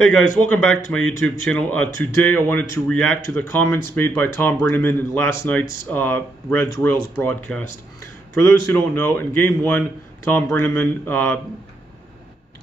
Hey guys, welcome back to my YouTube channel. Uh, today I wanted to react to the comments made by Thom Brennaman in last night's uh, Reds Royals broadcast. For those who don't know, in game one, Thom Brennaman uh,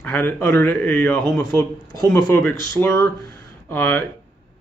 had uttered a, uh, homophobic, homophobic slur. Uh,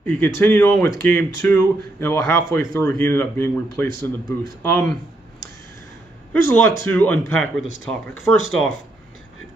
he continued on with game two, and about halfway through, he ended up being replaced in the booth. Um, there's a lot to unpack with this topic. First off,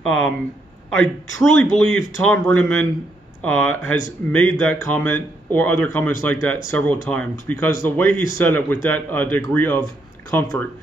um, I truly believe Thom Brennaman uh, has made that comment or other comments like that several times because the way he said it with that uh, degree of comfort,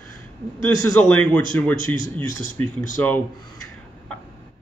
this is a language in which he's used to speaking. So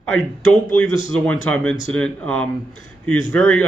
I don't believe this is a one-time incident. Um, he is very,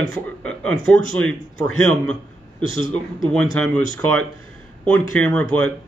unfortunately for him, this is the, the one time it was caught on camera, but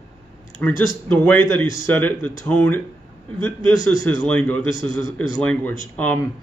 I mean, just the way that he said it, the tone th- this is his lingo. This is his, his language. Um,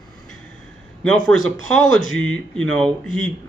now, for his apology, you know, he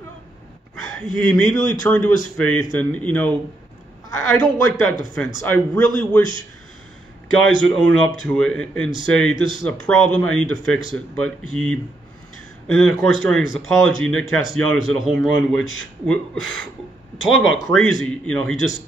he immediately turned to his faith, and you know, I, I don't like that defense. I really wish guys would own up to it and say this is a problem. I need to fix it. But he, and then of course during his apology, Nick Castellanos hit a home run, which talk about crazy. You know, he just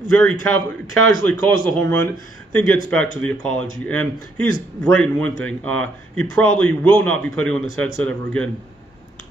very ca- casually caused the home run, then gets back to the apology. And he's right in one thing. Uh, he probably will not be putting on this headset ever again.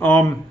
Um,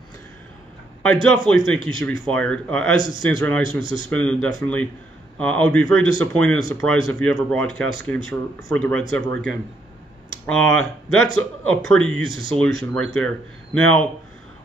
I definitely think he should be fired. Uh, as it stands right now, he's been suspended indefinitely. Uh, I would be very disappointed and surprised if he ever broadcasts games for, for the Reds ever again. Uh, that's a, a pretty easy solution right there. Now,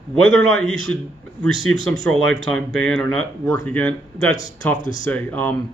whether or not he should receive some sort of lifetime ban or not work again, that's tough to say. Um,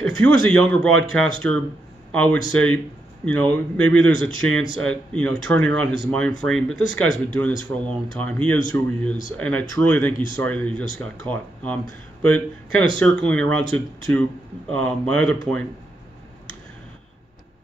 if he was a younger broadcaster, I would say, you know, maybe there's a chance at, you know, turning around his mind frame. But this guy's been doing this for a long time. He is who he is. And I truly think he's sorry that he just got caught. Um, but kind of circling around to, to um, my other point,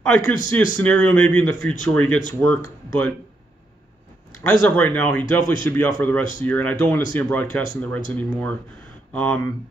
I could see a scenario maybe in the future where he gets work, but as of right now, he definitely should be out for the rest of the year, and I don't want to see him broadcasting the Reds anymore. Um,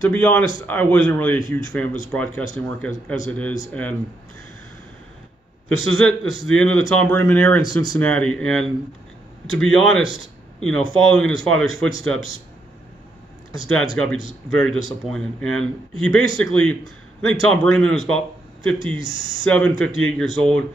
to be honest, I wasn't really a huge fan of his broadcasting work as, as it is, and this is it. This is the end of the Thom Brennaman era in Cincinnati, and to be honest, you know, following in his father's footsteps, his dad's got to be very disappointed. And he basically, I think Thom Brennaman was about 57, 58 years old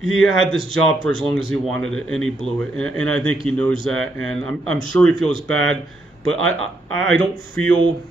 he had this job for as long as he wanted it, and he blew it. And, and I think he knows that, and I'm, I'm sure he feels bad. But I I, I don't feel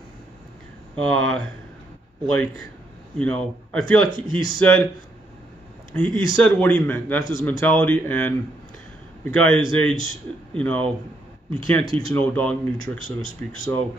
uh, like you know I feel like he said he, he said what he meant. That's his mentality, and the guy his age, you know, you can't teach an old dog new tricks, so to speak. So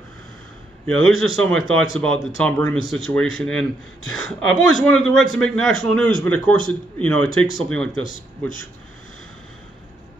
yeah, those are some of my thoughts about the Thom Brennaman situation. And I've always wanted the Reds to make national news, but of course, it you know it takes something like this, which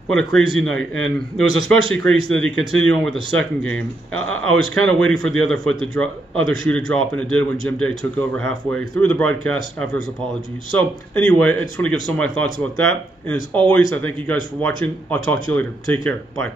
what a crazy night. And it was especially crazy that he continued on with the second game. I, I was kind of waiting for the other foot to dro- other shoe to drop, and it did when Jim Day took over halfway through the broadcast after his apology. So anyway, I just want to give some of my thoughts about that. And as always, I thank you guys for watching. I'll talk to you later. Take care. Bye.